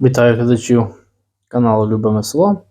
Вітаю глядачів каналу Любиме село.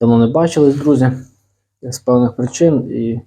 Давно не бачились, друзі, з певних причин. І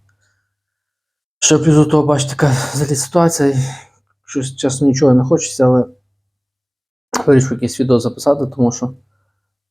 ще плюс до того, бачите, така взагалі ситуація. Щось чесно нічого не хочеться, але вирішив якийсь відео записати, тому що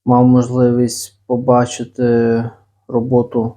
мав можливість побачити роботу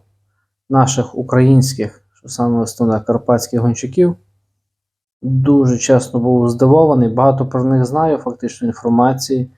наших українських, що саме основне карпатських гончаків. Дуже чесно був здивований, багато про них знаю, фактично інформації.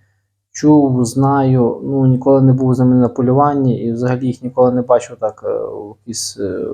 Чув, знаю, ну ніколи не був з ними на полюванні і взагалі їх ніколи не бачив так е, в якійсь е,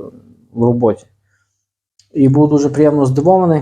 в роботі. І був дуже приємно здивований.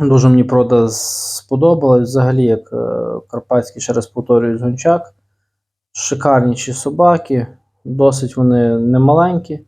Дуже мені прода сподобалось. Взагалі, як е, карпатський, ще раз повторюю, гончак. Шикарніші собаки, досить вони немаленькі. Е,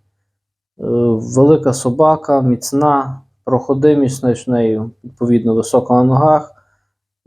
велика собака, міцна, проходимість неї, відповідно, висока на ногах.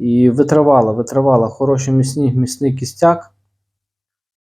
І витривала, витривала. Хороший міцний, міцний кістяк.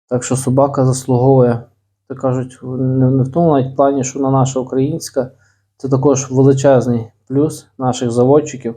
Так що собака заслуговує, так кажуть, не, в тому навіть плані, що вона наша українська. Це також величезний плюс наших заводчиків.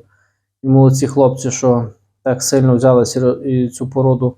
І молодці хлопці, що так сильно взялися і цю породу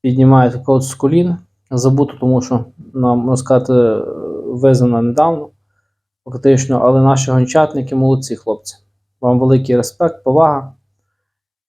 піднімають от з колін. Забуто, тому що нам, можна сказати, визнана недавно, фактично, але наші гончатники молодці хлопці. Вам великий респект, повага.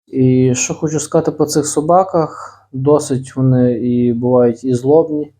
І що хочу сказати по цих собаках, досить вони і бувають і злобні.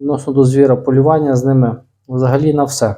Відносно до звіра, полювання з ними взагалі на все.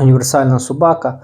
Універсальна собака.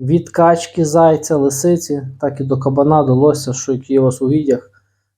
Від качки, зайця, лисиці, так і до кабана, до лося, що які є у вас у відях.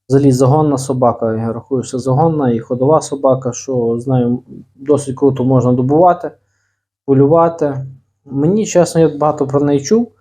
Взагалі загонна собака, я рахую, що загонна і ходова собака, що з нею досить круто можна добувати, полювати. Мені, чесно, я багато про неї чув.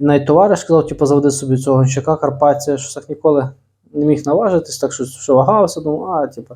Навіть товариш сказав, типу, заведи собі цього гончака Карпаття, що так ніколи не міг наважитись, так що, що вагався, думав, а, типу,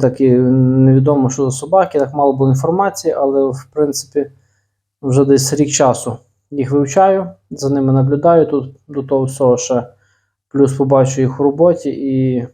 так і невідомо, що за собаки, так мало було інформації, але в принципі вже десь рік часу їх вивчаю, за ними наблюдаю тут до того всього ще. Плюс побачу їх у роботі і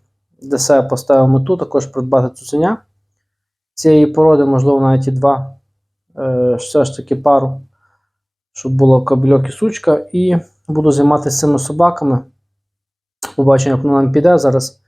для себе поставив мету також придбати цуценя цієї породи, можливо, навіть і два, е, все ж таки пару щоб було кабельок і сучка, і буду займатися цими собаками. Побачимо, як воно нам піде. Зараз,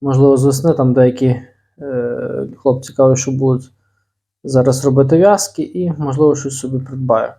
можливо, з весни там деякі е, хлопці кажуть, що будуть зараз робити в'язки і, можливо, щось собі придбаю.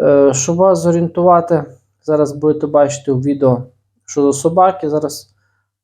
Е, щоб вас зорієнтувати, зараз будете бачити у відео, що за собаки. Зараз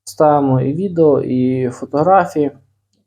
ставимо і відео, і фотографії,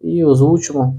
і озвучимо.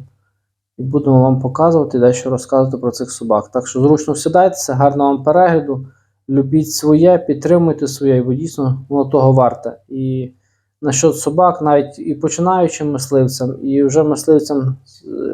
І будемо вам показувати дещо розказувати про цих собак. Так що зручно сідайтеся, гарного вам перегляду. Любіть своє, підтримуйте своє, бо дійсно воно того варте. І насчет собак, навіть і починаючим мисливцям, і вже мисливцям,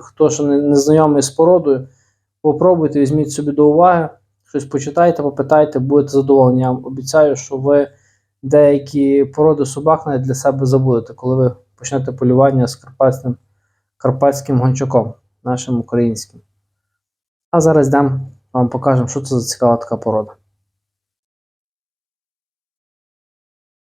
хто ще не, не знайомий з породою, попробуйте, візьміть собі до уваги, щось почитайте, попитайте, будете задоволені. Я вам обіцяю, що ви деякі породи собак навіть для себе забудете, коли ви почнете полювання з карпатським, карпатським гончаком нашим українським. А зараз йдемо, вам покажемо, що це за цікава така порода.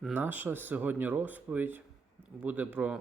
Наша сьогодні розповідь буде про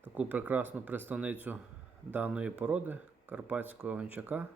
таку прекрасну представницю даної породи карпатського гончака.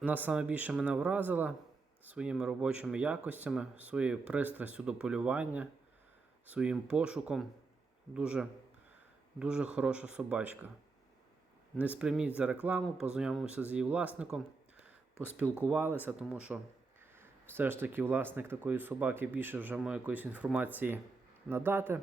Вона саме більше мене вразила своїми робочими якостями, своєю пристрастю до полювання, своїм пошуком. Дуже Дуже хороша собачка. Не сприйміть за рекламу, познайомився з її власником, поспілкувалися, тому що все ж таки власник такої собаки більше вже може якоїсь інформації надати,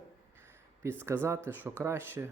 підсказати, що краще,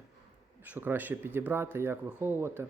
що краще підібрати, як виховувати.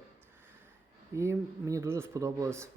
І мені дуже сподобалось,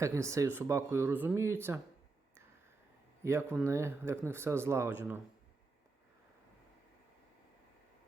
як він з цією собакою розуміються, як вони, як в них все злагоджено.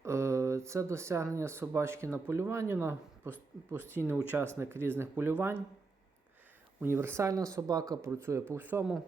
Е, це досягнення собачки на полюванні, вона постійний учасник різних полювань. Універсальна собака працює по всьому.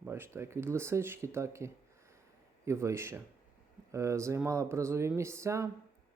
Бачите, як від лисички, так і і вище. Е, займала призові місця,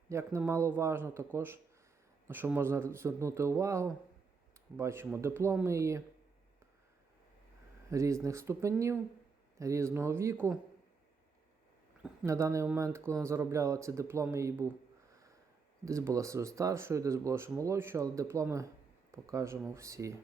як немаловажно, також, на що можна звернути увагу. Бачимо дипломи її різних ступенів, різного віку. На даний момент, коли вона заробляла ці дипломи, їй був десь була старшою, десь була ще молодшою, але дипломи покажемо всі.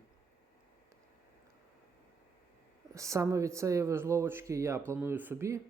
Саме від цієї вижловочки я планую собі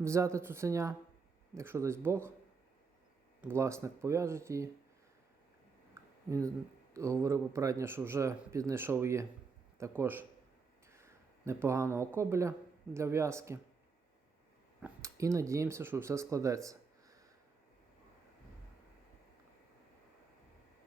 взяти цуценя, якщо дасть Бог, власник пов'яжеть її. Він говорив попередньо, що вже піднайшов її також непоганого кобеля для в'язки. І надіємося, що все складеться.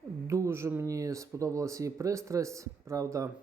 Дуже мені сподобалася її пристрасть, правда,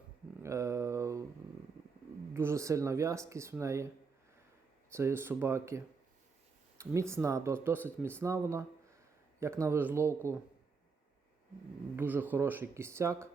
е- дуже сильна в'язкість в неї цієї собаки. Міцна, досить міцна вона, як на вижловку. Дуже хороший кістяк.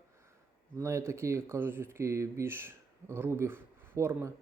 В неї такі, кажуть, такі більш грубі форми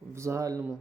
в загальному.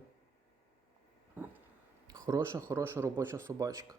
Хороша, хороша робоча собачка.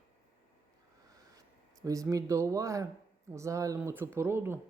Візьміть до уваги в загальному цю породу.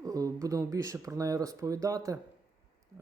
Е, Будемо більше про неї розповідати.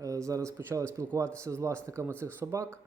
Е, Зараз почали спілкуватися з власниками цих собак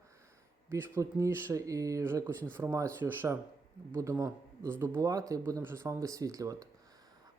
більш плотніше і вже якусь інформацію ще будемо здобувати і будемо щось вам висвітлювати.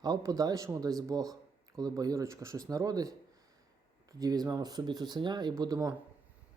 А в подальшому, дасть Бог, коли багірочка щось народить, тоді візьмемо собі цуценя і будемо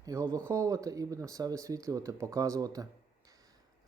його виховувати і будемо все висвітлювати, показувати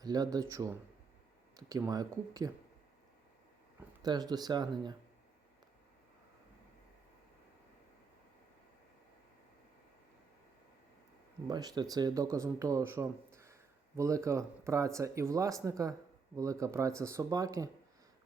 глядачу. Такі має кубки, теж досягнення. Бачите, це є доказом того, що велика праця і власника, велика праця собаки,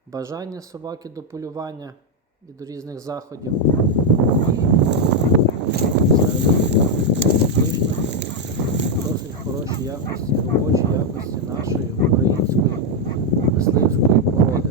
бажання собаки до полювання і до різних заходів. І досить хороші якості, робочі якості нашої української мисливської породи.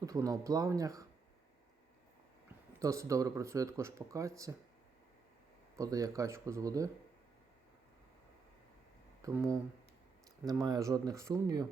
Тут воно в плавнях. Досить добре працює також по качці. Подає качку з води. Тому немає жодних сумнівів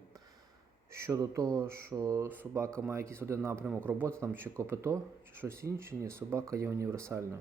щодо того, що собака має якийсь один напрямок роботи, там чи копито, чи щось інше, ні, собака є універсальною.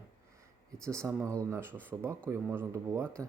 І це саме головне, що собакою можна добувати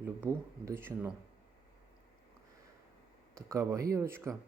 любу дичину. Така вагірочка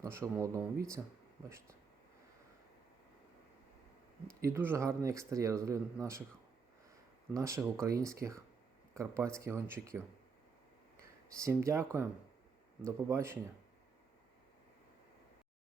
в нашому молодому віці, бачите. І дуже гарний екстер'єр взагалі наших, наших українських карпатських гончаків. Всім дякуємо, до побачення.